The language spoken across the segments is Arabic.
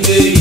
baby.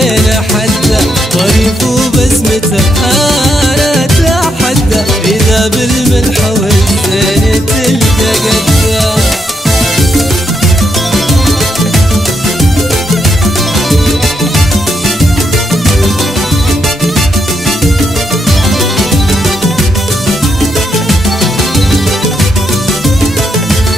بالزين حتى طريف وبسمته أنا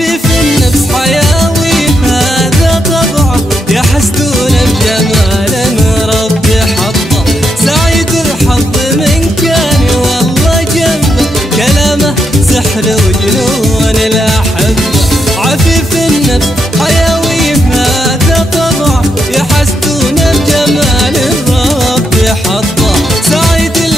if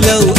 لو